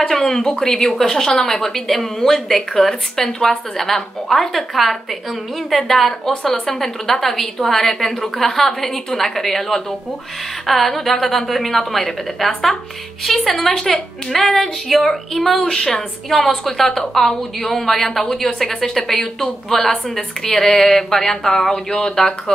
facem un book review, că și așa n-am mai vorbit de mult de cărți. Pentru astăzi aveam o altă carte în minte, dar o să lăsăm pentru data viitoare, pentru că a venit una care i-a luat locul. Uh, nu de alta, dar am terminat-o mai repede pe asta. Și se numește Manage Your Emotions. Eu am ascultat audio, în varianta audio, se găsește pe YouTube, vă las în descriere varianta audio dacă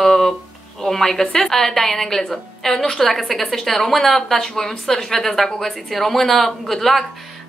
o mai găsesc. Uh, da, e în engleză. Uh, nu știu dacă se găsește în română, dați și voi un search, vedeți dacă o găsiți în română. Good luck!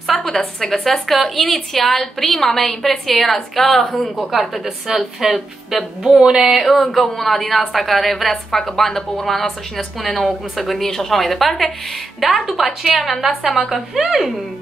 S-ar putea să se găsească. Inițial, prima mea impresie era zic, ah, încă o carte de self-help de bune, încă una din asta care vrea să facă bandă pe urma noastră și ne spune nouă cum să gândim și așa mai departe. Dar după aceea mi-am dat seama că, hmm,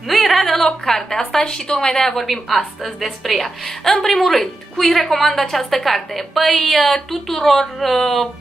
nu era deloc cartea asta și tocmai de-aia vorbim astăzi despre ea. În primul rând, cui recomand această carte? Păi uh, tuturor uh,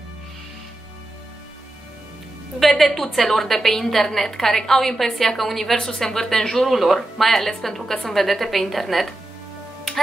vedetuțelor de pe internet care au impresia că universul se învârte în jurul lor, mai ales pentru că sunt vedete pe internet.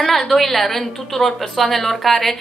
În al doilea rând, tuturor persoanelor care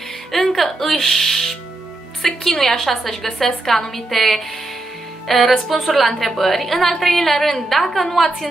încă își se chinuie așa să-și găsească anumite uh, Eh, răspunsuri la întrebări. În al treilea rând, dacă nu ați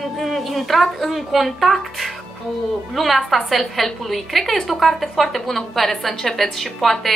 intrat în contact cu lumea asta self-help-ului, cred că este o carte foarte bună cu care să începeți și poate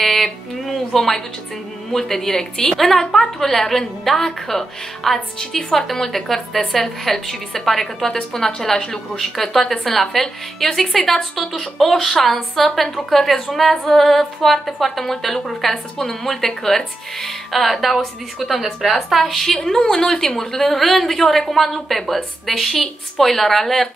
nu vă mai duceți în multe direcții. În al patrulea rând, dacă ați citit foarte multe cărți de self-help și vi se pare că toate spun același lucru și că toate sunt la fel, eu zic să-i dați totuși o șansă pentru că rezumează foarte, foarte multe lucruri care se spun în multe cărți, uh, dar o să discutăm despre asta. Și nu în ultimul rând, eu recomand Lupables, deși, spoiler alert,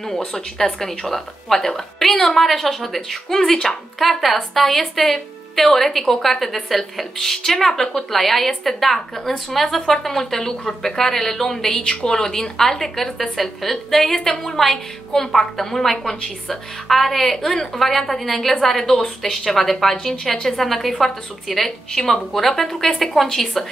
nu o să o citească niciodată, whatever. Prin urmare și așa, deci, cum ziceam, cartea asta este teoretic o carte de self-help și ce mi-a plăcut la ea este dacă însumează foarte multe lucruri pe care le luăm de aici colo din alte cărți de self-help, dar este mult mai compactă, mult mai concisă. Are, în varianta din engleză are 200 și ceva de pagini, ceea ce înseamnă că e foarte subțire și mă bucură pentru că este concisă.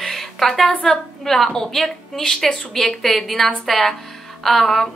Tratează la obiect niște subiecte din astea uh,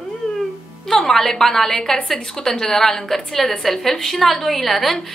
normale, banale, care se discută în general în cărțile de self-help și în al doilea rând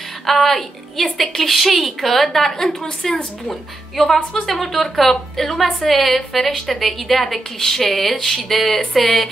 este clișeică, dar într-un sens bun. Eu v-am spus de multe ori că lumea se ferește de ideea de clișee și de se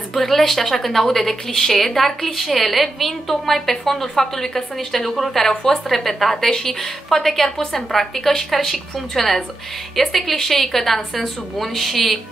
zbârlește așa când aude de clișee, dar clișeele vin tocmai pe fondul faptului că sunt niște lucruri care au fost repetate și poate chiar puse în practică și care și funcționează. Este clișeică, dar în sensul bun și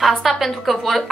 Asta pentru că vor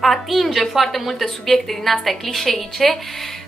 atinge foarte multe subiecte din astea clișeice,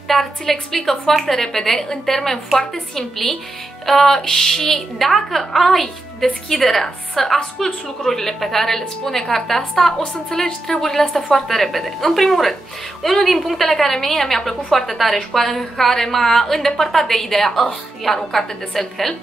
dar ți le explică foarte repede, în termeni foarte simpli uh, și dacă ai deschiderea să asculți lucrurile pe care le spune cartea asta, o să înțelegi treburile astea foarte repede. În primul rând, unul din punctele care mie mi-a plăcut foarte tare și cu care m-a îndepărtat de ideea, oh, iar o carte de self-help,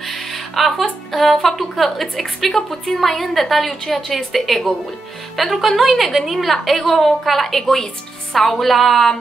a fost uh, faptul că îți explică puțin mai în detaliu ceea ce este ego-ul. Pentru că noi ne gândim la ego ca la egoism sau la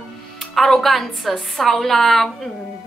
aroganță sau la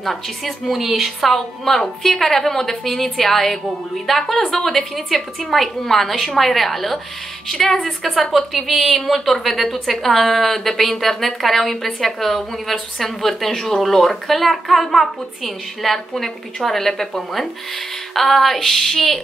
mm, narcisism uniș sau, mă rog, fiecare avem o definiție a ego-ului, dar acolo îți dă o definiție puțin mai umană și mai reală și de aia zis că s-ar potrivi multor vedetuțe uh, de pe internet care au impresia că universul se învârte în jurul lor, că le-ar calma puțin și le-ar pune cu picioarele pe pământ. Uh, și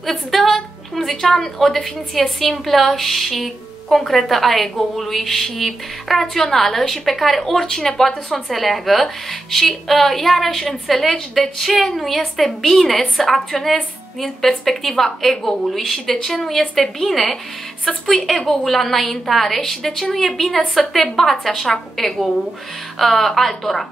îți dă, cum ziceam, o definiție simplă și concretă a ego-ului și rațională și pe care oricine poate să o înțeleagă și uh, iarăși înțelegi de ce nu este bine să acționezi din perspectiva ego-ului și de ce nu este bine să-ți pui ego-ul la înaintare și de ce nu e bine să te bați așa cu ego-ul uh, altora.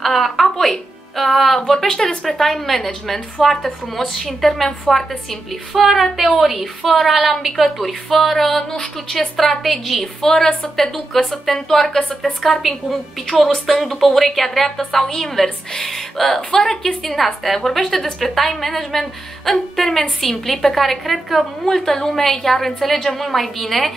Uh, apoi, Uh, vorbește despre time management foarte frumos și în termeni foarte simpli, fără teorii, fără alambicături, fără nu știu ce strategii, fără să te ducă, să te întoarcă, să te scarpi cu piciorul stâng după urechea dreaptă sau invers, uh, fără chestii din astea. Vorbește despre time management în termeni simpli pe care cred că multă lume i-ar înțelege mult mai bine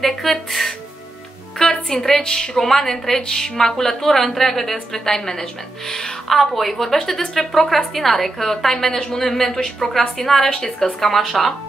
decât cărți întregi, romane întregi, maculătură întreagă despre time management. Apoi, vorbește despre procrastinare, că time managementul și procrastinarea știți că sunt cam așa.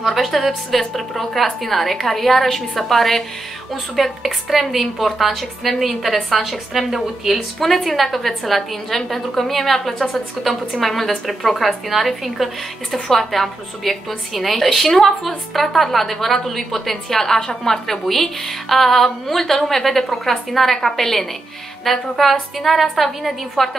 Vorbește despre procrastinare, care iarăși mi se pare un subiect extrem de important și extrem de interesant și extrem de util. Spuneți-mi dacă vreți să-l atingem, pentru că mie mi-ar plăcea să discutăm puțin mai mult despre procrastinare, fiindcă este foarte amplu subiectul în sine și nu a fost tratat la adevăratul lui potențial așa cum ar trebui. Uh, multă lume vede procrastinarea ca pelene, dar procrastinarea asta vine din foarte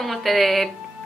multe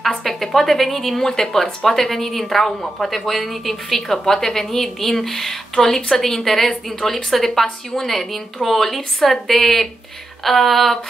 aspecte. Poate veni din multe părți, poate veni din traumă, poate veni din frică, poate veni dintr-o lipsă de interes, dintr-o lipsă de pasiune, dintr-o lipsă de... Uh,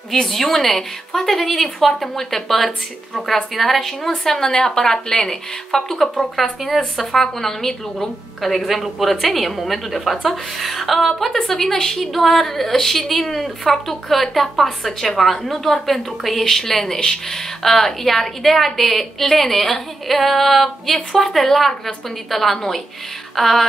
viziune, poate veni din foarte multe părți procrastinarea și nu înseamnă neapărat lene. Faptul că procrastinez să fac un anumit lucru, ca de exemplu curățenie în momentul de față, uh, poate să vină și doar și din faptul că te apasă ceva, nu doar pentru că ești leneș. Uh, iar ideea de lene uh, e foarte larg răspândită la noi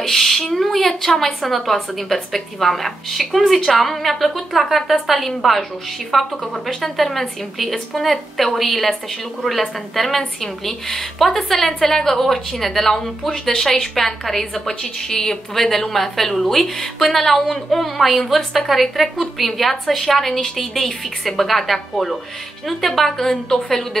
și nu e cea mai sănătoasă din perspectiva mea. Și cum ziceam, mi-a plăcut la cartea asta limbajul și faptul că vorbește în termeni simpli, îți spune teoriile astea și lucrurile astea în termeni simpli, poate să le înțeleagă oricine, de la un puș de 16 ani care e zăpăcit și vede lumea în felul lui, până la un om mai în vârstă care e trecut prin viață și are niște idei fixe băgate acolo. Și nu te bagă în tot felul de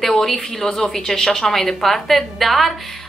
teorii filozofice și așa mai departe, dar uh,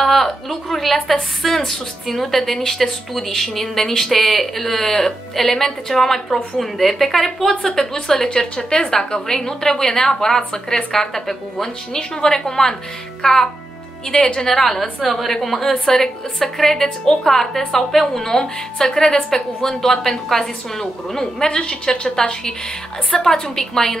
lucrurile astea sunt susținute de niște studii și de niște uh, elemente ceva mai profunde pe care poți să te duci să le cercetezi dacă vrei, nu trebuie neapărat să crezi cartea pe cuvânt și nici nu vă recomand ca idee generală, să, vă recom- să, re- să credeți o carte sau pe un om, să credeți pe cuvânt doar pentru că a zis un lucru. Nu, mergeți și cercetați și săpați un pic mai în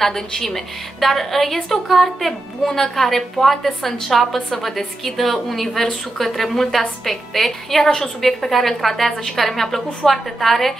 adâncime. Dar uh, este o carte bună care poate să înceapă să vă deschidă universul către multe aspecte. Iarăși un subiect pe care îl tratează și care mi-a plăcut foarte tare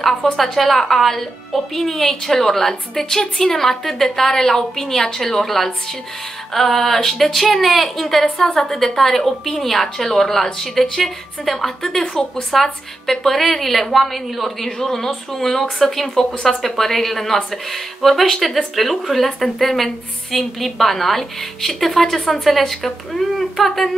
a fost acela al opiniei celorlalți. De ce ținem atât de tare la opinia celorlalți? Și, uh, și de ce ne interesează atât de tare opinia celorlalți? Și de ce suntem atât de focusați pe părerile oamenilor din jurul nostru în loc să fim focusați pe părerile noastre? Vorbește despre lucrurile astea în termeni simpli, banali și te face să înțelegi că mm, poate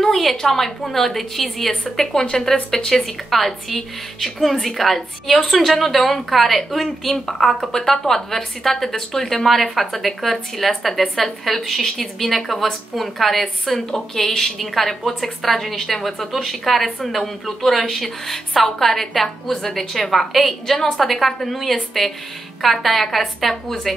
nu e cea mai bună decizie să te concentrezi pe ce zic alții și cum zic alții. Eu sunt genul de om care în timp a căpătat o adversitate destul de mare față de cărțile astea de self-help și știți bine că vă spun care sunt ok și din care poți extrage niște învățături și care sunt de umplutură și, sau care te acuză de ceva. Ei, genul ăsta de carte nu este cartea aia care să te acuze,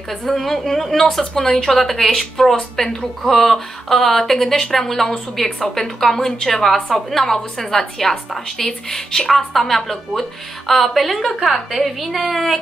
că nu, nu, nu o să spună niciodată că ești prost pentru că uh, te gândești prea mult la un subiect sau pentru că am în ceva sau n-am avut senzația asta, știți? Și asta mi-a plăcut. Uh, pe lângă carte vine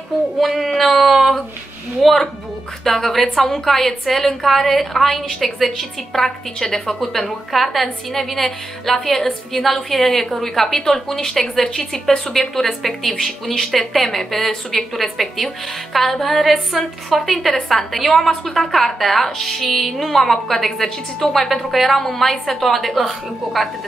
cu un uh, workbook, dacă vreți, sau un caietel în care ai niște exerciții practice de făcut, pentru că cartea în sine vine la fie, finalul fiecărui capitol cu niște exerciții pe subiectul respectiv și cu niște teme pe subiectul respectiv, care sunt foarte interesante. Eu am ascultat cartea și nu m-am apucat de exerciții, tocmai pentru că eram în mindset-ul de, uh, încă o carte de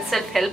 self-help,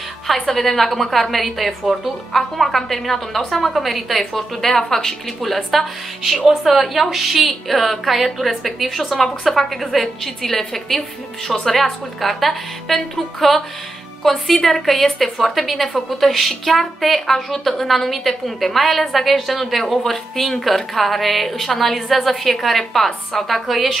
hai să vedem dacă măcar merită efortul. Acum că am terminat îmi dau seama că merită efortul, de a fac și clipul ăsta și o să iau și uh, caietul respectiv și o să mă apuc să fac exercițiile efectiv și o să reascult cartea pentru că uh, Consider că este foarte bine făcută și chiar te ajută în anumite puncte, mai ales dacă ești genul de overthinker care își analizează fiecare pas sau dacă ești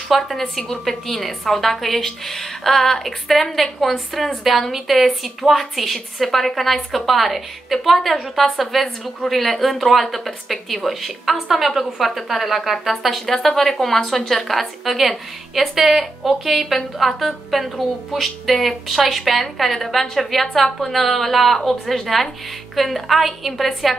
foarte nesigur pe tine sau dacă ești uh, extrem de constrâns de anumite situații și ți se pare că n-ai scăpare. Te poate ajuta să vezi lucrurile într-o altă perspectivă și asta mi-a plăcut foarte tare la cartea asta și de asta vă recomand să o încercați. Again, este ok pentru, atât pentru puști de 16 ani care de-abia încep viața până la 80 de ani, când ai impresia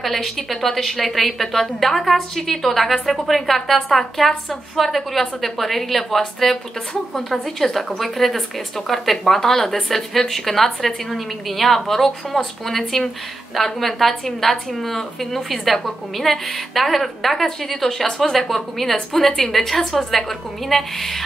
că le știi pe toate și le-ai trăit pe toate. Dacă ați citit-o, dacă ați trecut prin cartea asta, chiar sunt foarte curioasă de părerile voastre. Puteți să mă contraziceți dacă voi credeți că este o carte banală de self-help și că n-ați reținut nimic din ea. Vă rog frumos, spuneți-mi, argumentați-mi, dați-mi, nu fiți de acord cu mine. Dacă, dacă ați citit-o și ați fost de acord cu mine, spuneți-mi de ce ați fost de acord cu mine.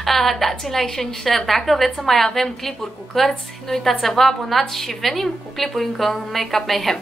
Uh, dați-mi like și un share. Dacă vreți să mai avem clipuri cu cărți, nu uitați să vă abonați și venim cu clipuri încă în Makeup Mayhem.